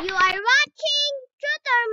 You are watching Tutor.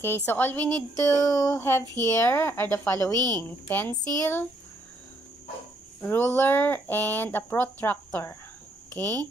Okay, so all we need to have here are the following. Pencil, ruler, and a protractor. Okay,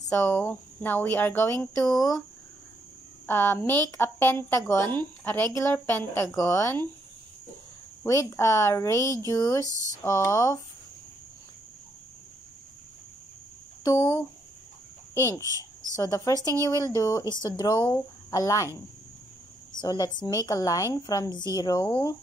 so now we are going to uh, make a pentagon, a regular pentagon with a radius of 2 inch. So the first thing you will do is to draw a line. So let's make a line from 0.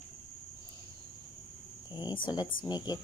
Okay, so let's make it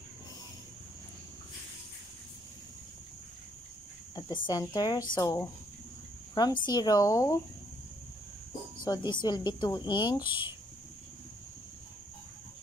at the center. So from 0, so this will be 2 inch.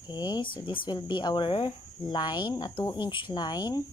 Okay, so this will be our line, a 2 inch line.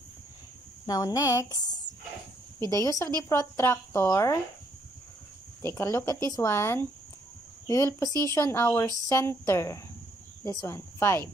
Now next, with the use of the protractor, take a look at this one. We will position our center, this one, 5.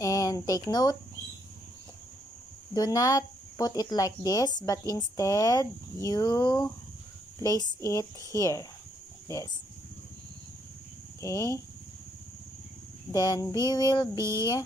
And take note, do not put it like this, but instead, you place it here, this. Okay. Then, we will be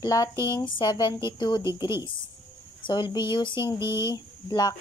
plotting 72 degrees. So, we'll be using the black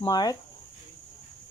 mark.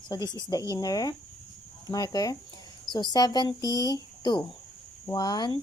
So, this is the inner marker. So, 72. 1,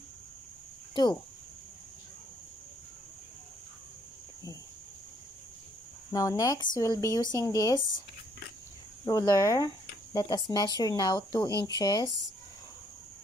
2. Okay. Now, next, we'll be using this ruler. Let us measure now 2 inches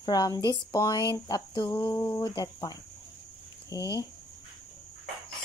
from this point up to that point okay.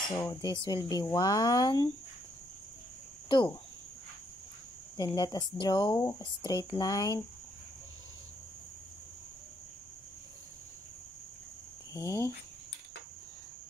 So this will be one two. Then let us draw a straight line. Okay.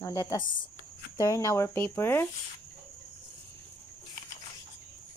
Now let us turn our paper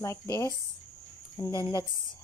like this. And then let's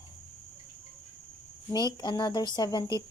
make another 72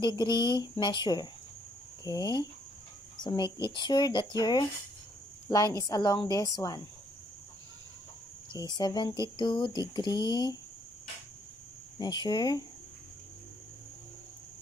degree measure okay? So make it sure that your line is along this one. Okay 72 degree measure.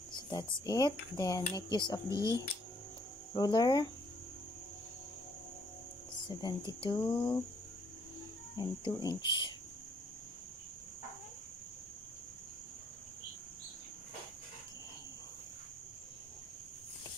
So that's it. Then make use of the ruler. 72 and 2 inch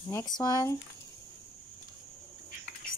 next one.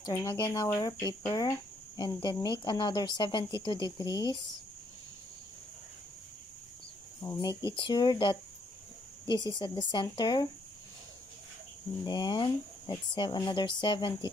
Turn again our paper and then make another 72 degrees. Make it sure that this is at the center. And then let's have another 72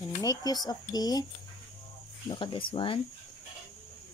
and make use of the look at this one.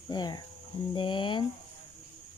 There. And then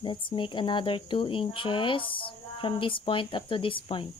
let's make another 2 inches from this point up to this point.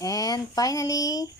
And finally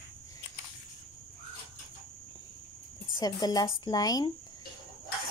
let's have the last line.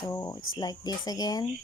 So it's like this again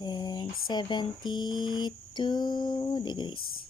then 72 degrees.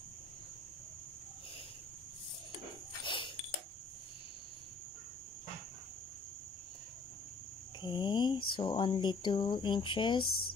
Okay so only 2 inches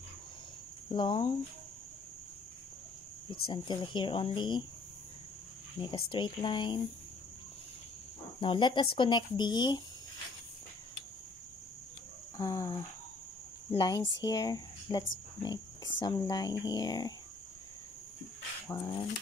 long. It's until here only. Make a straight line. Now let us connect the uh, lines here. Let's make some line here. One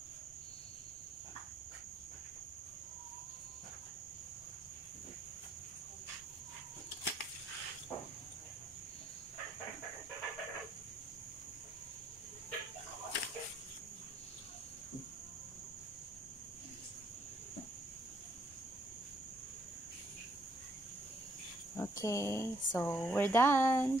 Okay, so we're done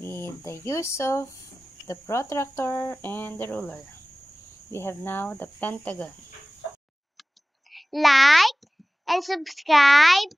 with the use of the protractor and the ruler. We have now the pentagon. Like and subscribe.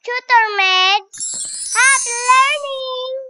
Tutor Mej. Happy learning!